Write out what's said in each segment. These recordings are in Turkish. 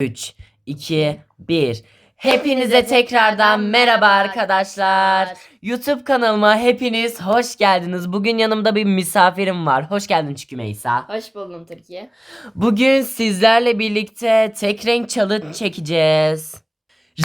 3, 2, 1. Hepinize tekrardan merhaba arkadaşlar. YouTube kanalıma hepiniz hoş geldiniz. Bugün yanımda bir misafirim var. Hoş geldin Çükü Meysa. Hoş buldum Türkiye. Bugün sizlerle birlikte tek renk challenge çekeceğiz.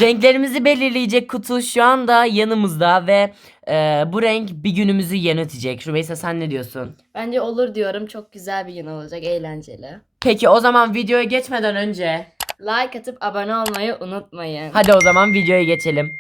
Renklerimizi belirleyecek kutu şu anda yanımızda ve e, bu renk bir günümüzü yönetecek. Rümeysa sen ne diyorsun? Bence olur diyorum. Çok güzel bir gün olacak. Eğlenceli. Peki o zaman videoya geçmeden önce Like atıp abone olmayı unutmayın. hadi o zaman videoya geçelim.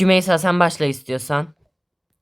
Rümeysa sen başla istiyorsan.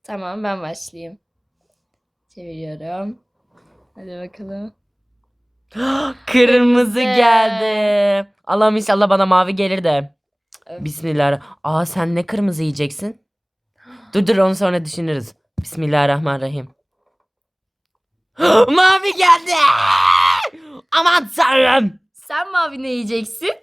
Tamam ben başlayayım. Çeviriyorum. Hadi bakalım. Kırmızı Evet. geldi. Allah'ım inşallah bana mavi gelir de. Öf. Bismillah. Aa sen ne kırmızı yiyeceksin? Dur dur onu sonra düşünürüz. Bismillahirrahmanirrahim. mavi geldi. Aman tanrım. Sen mavi ne yiyeceksin?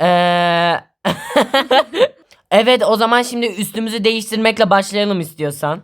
Ee... evet o zaman şimdi üstümüzü değiştirmekle başlayalım istiyorsan.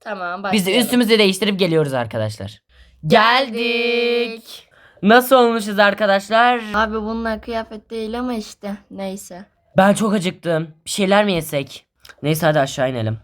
Tamam Biz başlayalım. üstümüzü değiştirip geliyoruz arkadaşlar. Geldik. Nasıl olmuşuz arkadaşlar? Abi bunlar kıyafet değil ama işte. Neyse. Ben çok acıktım. Bir şeyler mi yesek? Neyse hadi aşağı inelim.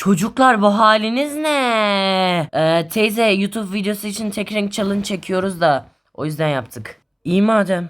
Çocuklar bu haliniz ne? Ee, teyze YouTube videosu için tek renk challenge çekiyoruz da o yüzden yaptık. İyi madem.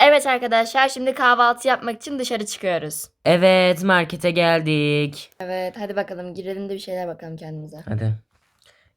Evet arkadaşlar şimdi kahvaltı yapmak için dışarı çıkıyoruz. Evet markete geldik. Evet hadi bakalım girelim de bir şeyler bakalım kendimize. Hadi.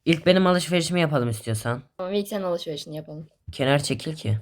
İlk benim alışverişimi yapalım istiyorsan. Tamam ilk sen alışverişini yapalım. Kenar çekil ki.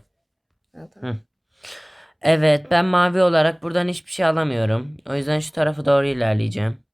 Ha, tamam. Evet ben mavi olarak buradan hiçbir şey alamıyorum. O yüzden şu tarafa doğru ilerleyeceğim.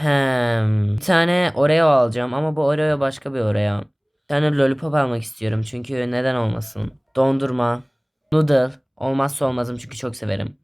Hem bir tane Oreo alacağım ama bu Oreo başka bir Oreo. Bir tane lollipop almak istiyorum çünkü neden olmasın. Dondurma, noodle olmazsa olmazım çünkü çok severim.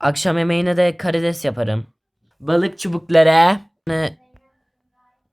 Akşam yemeğine de karides yaparım. Balık çubukları. Ne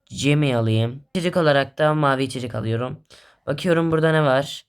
Jimmy alayım. İçecek olarak da mavi içecek alıyorum. Bakıyorum burada ne var.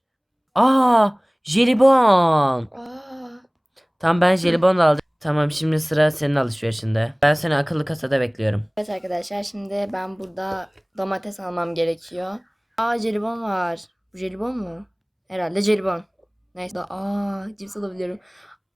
Aa, jelibon. Aa, Tamam ben jelibon da aldım. Tamam şimdi sıra senin alışverişinde. Ben seni akıllı kasada bekliyorum. Evet arkadaşlar şimdi ben burada domates almam gerekiyor. Aa jelibon var. Bu jelibon mu? Herhalde jelibon. Neyse aa cips alabiliyorum.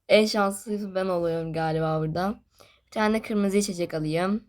En şanslısı ben oluyorum galiba burada. Bir tane kırmızı içecek alayım.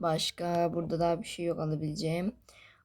Başka burada daha bir şey yok alabileceğim.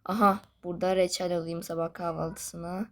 Aha burada reçel alayım sabah kahvaltısına.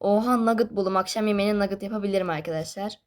Oha nugget buldum. Akşam yemeğine nugget yapabilirim arkadaşlar.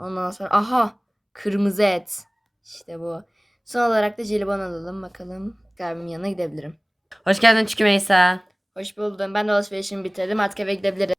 Ondan sonra aha kırmızı et. İşte bu. Son olarak da jelibon alalım bakalım. Garbimin yanına gidebilirim. Hoş geldin Çükü Meysa. Hoş buldum. Ben de alışverişimi bitirdim. Artık eve gidebilirim.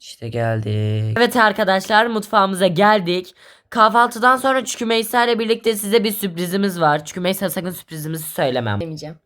İşte geldik. Evet arkadaşlar mutfağımıza geldik. Kahvaltıdan sonra Çükü Meysa ile birlikte size bir sürprizimiz var. Çükü Meysa sakın sürprizimizi söylemem. Demeyeceğim.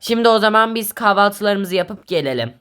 Şimdi o zaman biz kahvaltılarımızı yapıp gelelim.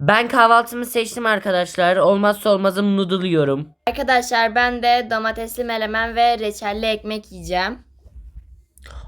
Ben kahvaltımı seçtim arkadaşlar. Olmazsa olmazım noodle yiyorum. Arkadaşlar ben de domatesli melemen ve reçelli ekmek yiyeceğim.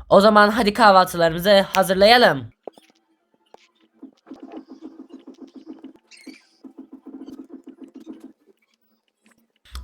O zaman hadi kahvaltılarımızı hazırlayalım.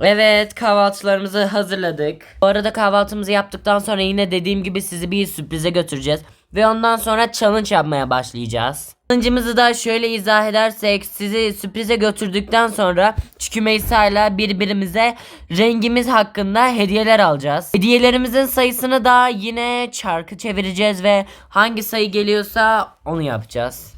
Evet kahvaltılarımızı hazırladık. Bu arada kahvaltımızı yaptıktan sonra yine dediğim gibi sizi bir sürprize götüreceğiz. Ve ondan sonra challenge yapmaya başlayacağız. Challenge'ımızı da şöyle izah edersek sizi sürprize götürdükten sonra Çükü Meysa ile birbirimize rengimiz hakkında hediyeler alacağız. Hediyelerimizin sayısını da yine çarkı çevireceğiz ve hangi sayı geliyorsa onu yapacağız.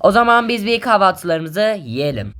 O zaman biz bir kahvaltılarımızı yiyelim.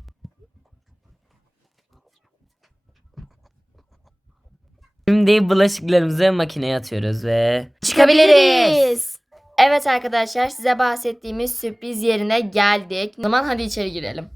Şimdi bulaşıklarımızı makineye atıyoruz ve çıkabiliriz. Evet arkadaşlar size bahsettiğimiz sürpriz yerine geldik. O zaman hadi içeri girelim.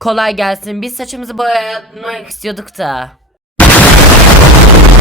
Kolay gelsin. Biz saçımızı boyamak istiyorduk da.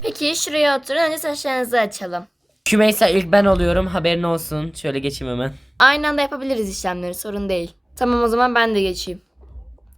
Peki şuraya oturun. Önce saçlarınızı açalım. Kümeysa ilk ben oluyorum. Haberin olsun. Şöyle geçeyim hemen. Aynı anda yapabiliriz işlemleri sorun değil. Tamam o zaman ben de geçeyim.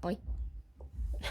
Oy.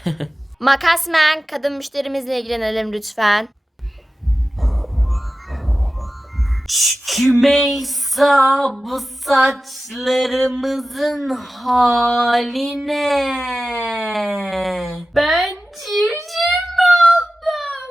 Makasmen kadın müşterimizle ilgilenelim lütfen. Kümeysa bu saçlarımızın hali ne? Ben civciv mi aldım?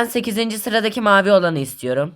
Ben 8. sıradaki mavi olanı istiyorum.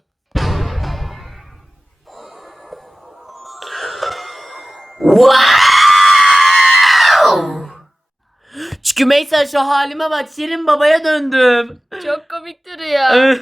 Çünkü Meysa şu halime bak Şirin babaya döndüm. Çok komik duruyor.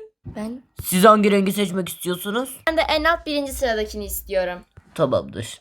Ben Siz hangi rengi seçmek istiyorsunuz? ben de en alt birinci sıradakini istiyorum. Tamamdır.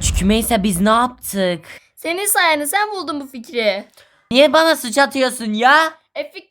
Çünkü Meysa biz ne yaptık? Senin sayende sen buldun bu fikri. Niye bana suç atıyorsun ya? E fikri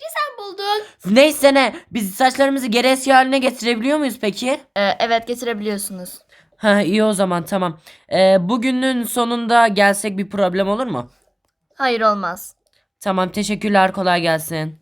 buldun. Neyse ne biz saçlarımızı geri eski haline getirebiliyor muyuz peki? Ee, evet getirebiliyorsunuz. Ha iyi o zaman tamam. Ee, bugünün sonunda gelsek bir problem olur mu? Hayır olmaz. Tamam teşekkürler kolay gelsin.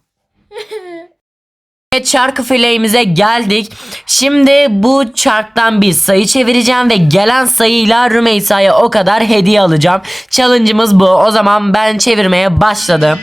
Evet çarkı fileğimize geldik. Şimdi bu çarktan bir sayı çevireceğim ve gelen sayıyla Rümeysa'ya o kadar hediye alacağım. Challenge'ımız bu. O zaman ben çevirmeye başladım.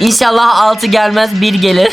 İnşallah 6 gelmez 1 gelir.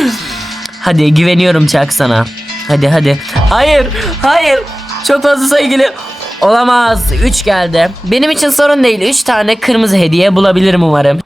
hadi güveniyorum çark sana. Hadi hadi. Hayır hayır. Çok fazla sayı geliyor. Olamaz. 3 geldi. Benim için sorun değil. 3 tane kırmızı hediye bulabilirim umarım.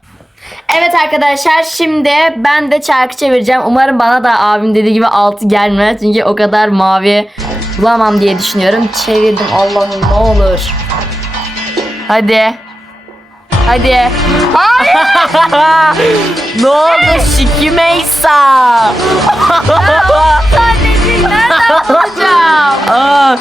Evet arkadaşlar şimdi ben de çarkı çevireceğim. Umarım bana da abim dediği gibi 6 gelmez. Çünkü o kadar mavi bulamam diye düşünüyorum. Çevirdim Allah'ım ne olur. Hadi. Hadi. Hayır. ne oldu Şiki Meysa? Anneciğim nereden bulacağım? Aa,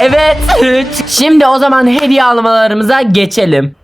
evet. Şimdi o zaman hediye almalarımıza geçelim.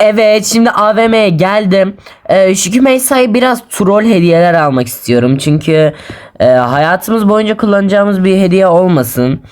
Evet şimdi AVM'ye geldim. Ee, Şükrü Meysa'ya biraz troll hediyeler almak istiyorum. Çünkü e, hayatımız boyunca kullanacağımız bir hediye olmasın.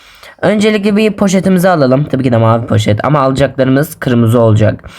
Öncelikle bir poşetimizi alalım. Tabii ki de mavi poşet ama alacaklarımız kırmızı olacak.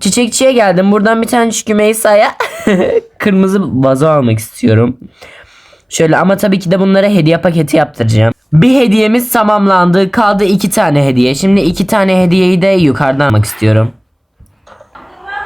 Çiçekçiye geldim. Buradan bir tane Şükrü Meysa'ya kırmızı vazo almak istiyorum. Şöyle ama tabii ki de bunlara hediye paketi yaptıracağım. Bir hediyemiz tamamlandı. Kaldı iki tane hediye. Şimdi iki tane hediyeyi de yukarıdan almak istiyorum.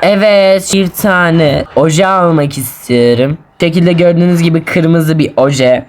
Evet bir tane oje almak istiyorum. Bu şekilde gördüğünüz gibi kırmızı bir oje.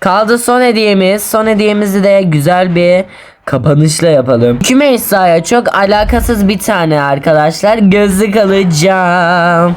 Kaldı son hediyemiz. Son hediyemizi de güzel bir kapanışla yapalım. Kümeysa'ya çok alakasız bir tane arkadaşlar gözlük alacağım.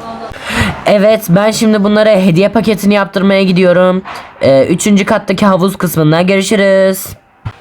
Evet ben şimdi bunlara hediye paketini yaptırmaya gidiyorum. Ee, üçüncü kattaki havuz kısmında görüşürüz.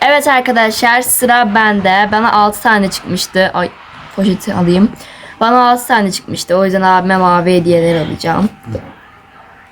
Evet arkadaşlar sıra bende. Bana 6 tane çıkmıştı. Ay poşeti alayım. Bana 6 tane çıkmıştı. O yüzden abime mavi hediyeler alacağım.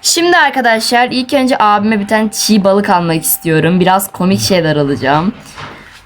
Şimdi arkadaşlar ilk önce abime bir tane çiğ balık almak istiyorum. Biraz komik şeyler alacağım.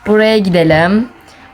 Buraya gidelim.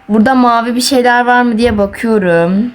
Burada mavi bir şeyler var mı diye bakıyorum.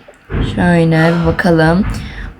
Şöyle bir bakalım.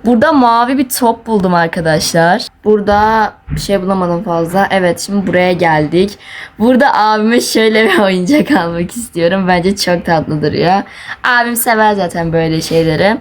Burada mavi bir top buldum arkadaşlar. Burada bir şey bulamadım fazla. Evet şimdi buraya geldik. Burada abime şöyle bir oyuncak almak istiyorum. Bence çok tatlı duruyor. Abim sever zaten böyle şeyleri.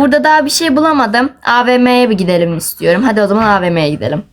Burada daha bir şey bulamadım. AVM'ye bir gidelim istiyorum. Hadi o zaman AVM'ye gidelim.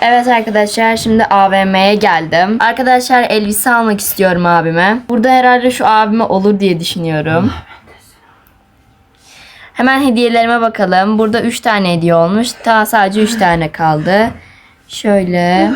Evet arkadaşlar şimdi AVM'ye geldim. Arkadaşlar elbise almak istiyorum abime. Burada herhalde şu abime olur diye düşünüyorum. Hemen hediyelerime bakalım. Burada 3 tane hediye olmuş. Daha sadece 3 tane kaldı. Şöyle.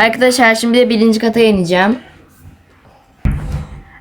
Arkadaşlar şimdi de birinci kata ineceğim.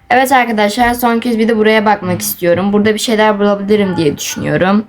Evet arkadaşlar son kez bir de buraya bakmak istiyorum. Burada bir şeyler bulabilirim diye düşünüyorum.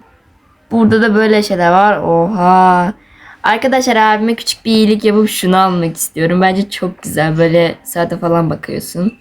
Burada da böyle şeyler var. Oha. Arkadaşlar abime küçük bir iyilik yapıp şunu almak istiyorum. Bence çok güzel. Böyle saate falan bakıyorsun.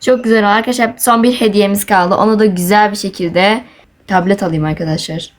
Çok güzel. Arkadaşlar son bir hediyemiz kaldı. Onu da güzel bir şekilde tablet alayım arkadaşlar.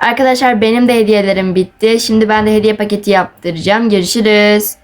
Arkadaşlar benim de hediyelerim bitti. Şimdi ben de hediye paketi yaptıracağım. Görüşürüz.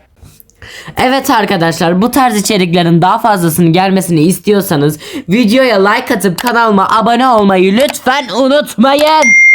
Evet arkadaşlar bu tarz içeriklerin daha fazlasını gelmesini istiyorsanız videoya like atıp kanalıma abone olmayı lütfen unutmayın.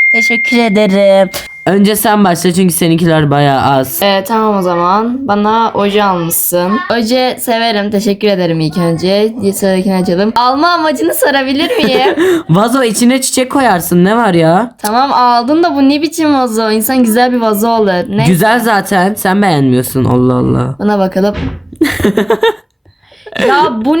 Teşekkür ederim. Önce sen başla çünkü seninkiler bayağı az. Ee, tamam o zaman. Bana oje almışsın. Oje severim. Teşekkür ederim ilk önce. Diye sıradakini açalım. Alma amacını sorabilir miyim? Vazo içine çiçek koyarsın ne var ya? tamam aldın da bu ne biçim vazo? İnsan güzel bir vazo olur. Ne? Güzel zaten sen beğenmiyorsun Allah Allah. Buna bakalım. ya bu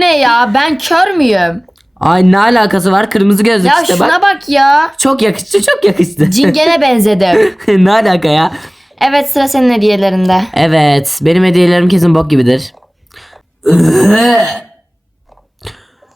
ne ya? Ben kör müyüm? Ay ne alakası var kırmızı gözlük Ya işte şuna bak. bak ya. Çok yakıştı çok yakıştı. Cingene benzedim. ne alaka ya? Evet sıra senin hediyelerinde. Evet benim hediyelerim kesin bok gibidir.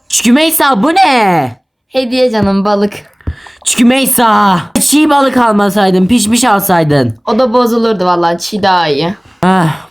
Çükümeysa bu ne? Hediye canım balık. Çükümeysa. Çiğ balık almasaydın pişmiş alsaydın. O da bozulurdu vallahi çiğ daha iyi. Ah.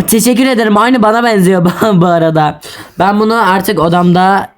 Teşekkür ederim. Aynı bana benziyor bu- bu arada. Ben bunu artık odamda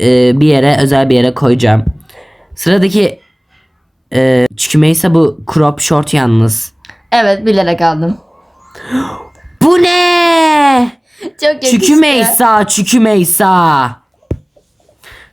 e, bir yere, özel bir yere koyacağım. Sıradaki e, Çükümeysa bu crop short yalnız. Evet bilerek aldım. Bu ne? Çok yakıştı. Çükümeysa, Çükümeysa.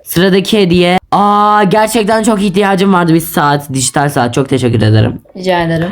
Sıradaki hediye. Aa gerçekten çok ihtiyacım vardı bir saat, dijital saat. Çok teşekkür ederim. Rica ederim.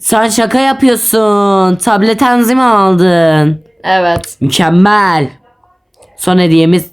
Sen şaka yapıyorsun. Tablet mi aldın? Evet. Mükemmel. Son hediyemiz.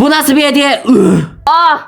Bu nasıl bir hediye? Üh! Ah!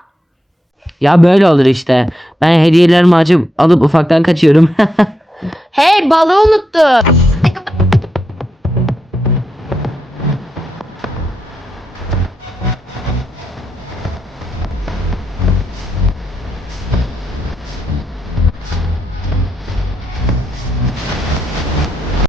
ya böyle olur işte. Ben hediyelerimi açıp alıp ufaktan kaçıyorum. Hey balığı unuttum.